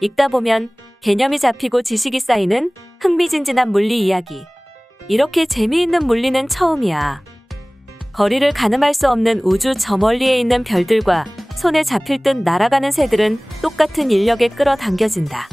읽다 보면 개념이 잡히고 지식이 쌓이는 흥미진진한 물리 이야기. 이렇게 재미있는 물리는 처음이야. 거리를 가늠할 수 없는 우주 저 멀리에 있는 별들과 손에 잡힐 듯 날아가는 새들은 똑같은 인력에 끌어당겨진다.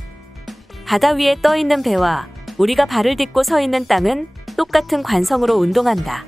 바다 위에 떠 있는 배와 우리가 발을 딛고 서 있는 땅은 똑같은 관성으로 운동한다.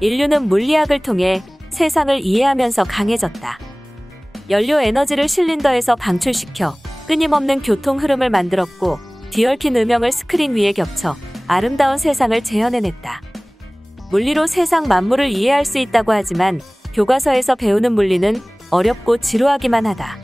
인류는 물리학을 통해 세상을 이해하면서 강해졌다. 연료 에너지를 실린더에서 방출시켜 끊임없는 교통 흐름을 만들었고 뒤얽힌 음영을 스크린 위에 겹쳐 아름다운 세상을 재현해냈다. 물리로 세상 만물을 이해할 수 있다고 하지만 교과서에서 배우는 물리는 어렵고 지루하기만 하다.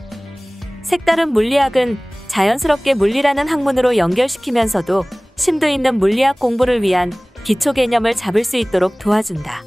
색다른 물리학은 자연스럽게 물리라는 학문으로 연결시키면서도 심도 있는 물리학 공부를 위한 기초 개념을 잡을 수 있도록 도와준다.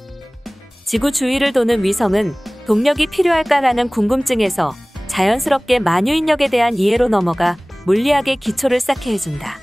지구 주위를 도는 위성은 동력이 필요할까라는 궁금증에서 자연스럽게 만유인력에 대한 이해로 넘어가 물리학의 기초를 쌓게 해준다.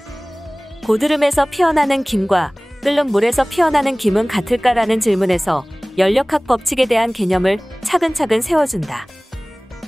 고드름에서 피어나는 김과 끓는 물에서 피어나는 김은 같을까라는 질문에서 연력학 법칙에 대한 개념을 차근차근 세워준다.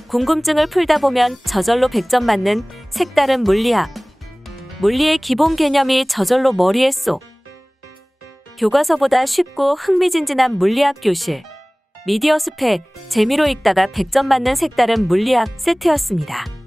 궁금증을 풀다 보면 저절로 100점 맞는 색다른 물리학. 물리의 기본 개념이 저절로 머리에 쏙. 교과서보다 쉽고 흥미진진한 물리학 교실. 미디어 스펙, 재미로 읽다가 100점 맞는 색다른 물리학 세트였습니다.